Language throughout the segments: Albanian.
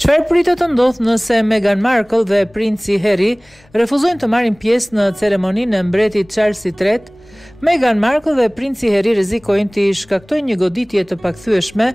Çfarë pritet të ndodhë nëse Meghan Markle dhe princi Harry refuzojnë të marrin pjesë në ceremoninë e mbretit Charles III? Meghan Markle dhe princi Harry rrezikojnë t'i shkaktojnë një goditje të pakthyeshme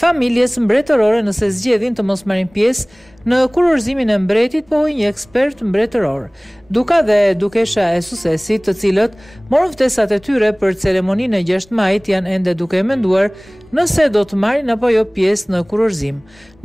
familjes mbretërore nëse zgjedhin të mos marrin pjesë në kurorëzimin e mbretit, pohoi një ekspert mbretëror. Duka dhe dukesha e Sussexit, të cilët morën ftesat e tyre për ceremoninë e 6 majit, janë ende duke e menduar Nëse do të marrin apo jo pjesë në kurorëzim.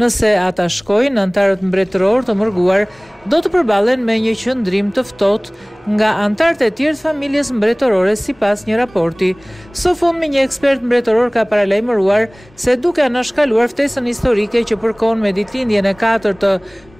Nëse ata shkojnë, anëtarët mbretërorë të mërguar do të përballen me një qëndrim të ftohtë nga anëtarët e tjerë të familjes mbretërore sipas një raporti. Së fundmi një ekspert mbretëror ka paralajmëruar se duke anashkaluar ftesën historike që përkon me ditëlindjen e katër të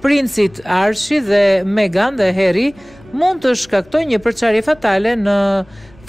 Princit Archie dhe Meghan dhe Harry mund të shkaktojnë një përçarje fatale në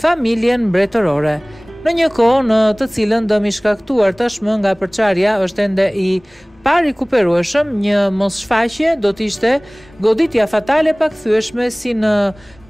familjen mbretërore, në një kohë në të cilën dëmi i shkaktuar tashmë nga përçarja është ende i parikuperueshëm, një mosshfaqje do të ishte goditja fatale e pakthyeshme si në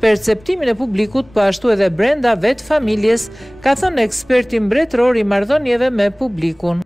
perceptimin e publikut po ashtu edhe brenda vetë familjes, ka thënë eksperti mbretëror i marrëdhënieve me publikun.